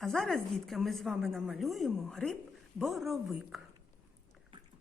А зараз, дітки, ми з вами намалюємо гриб боровик.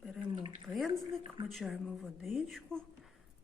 Беремо пензлик, мочаємо водичку,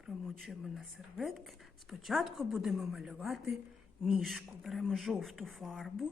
промочуємо на серветки. Спочатку будемо малювати ніжку. Беремо жовту фарбу,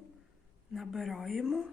набираємо.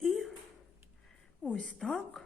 І ось так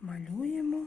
малюємо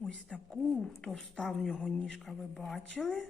ось таку товста в нього ніжка ви бачили.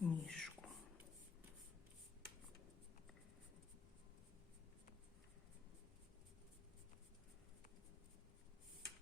Ніжку.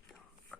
Так.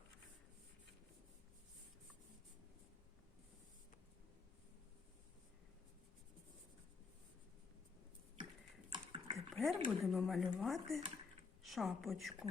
Тепер будемо малювати шапочку.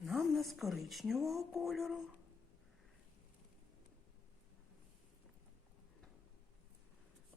Вона в нас коричневого кольору.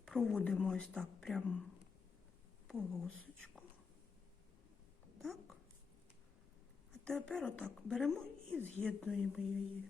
Проводимо ось так прямо полосочку. Так. А тепер отак беремо і з'єднуємо її.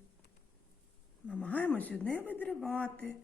Намагаємось від неї відривати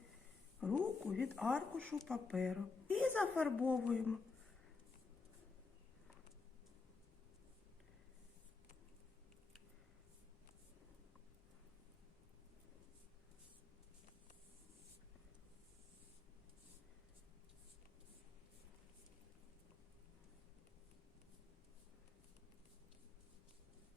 руку від аркушу паперу. І зафарбовуємо.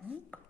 Так,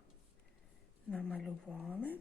намалювали.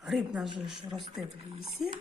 Гриб наш ж росте в лісі,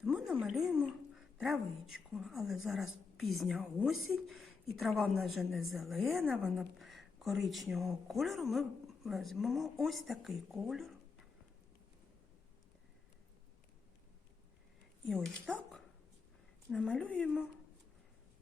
тому намалюємо травичку. Але зараз пізня осінь, і трава в нас вже не зелена, вона коричневого кольору. Ми візьмемо ось такий кольор. І ось так намалюємо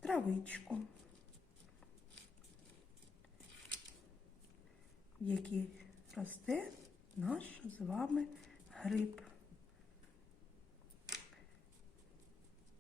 травичку, в якій росте наш з вами гриб.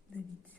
Дивіться.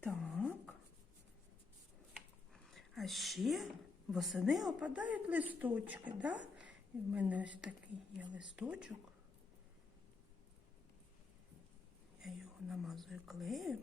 Так. А ще восени опадають листочки, да? І в мене ось такий є листочок. Я його намазую клеєм.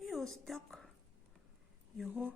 І ось так його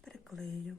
приклею.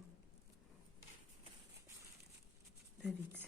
Дивіться,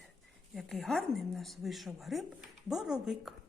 який гарний в нас вийшов гриб боровик.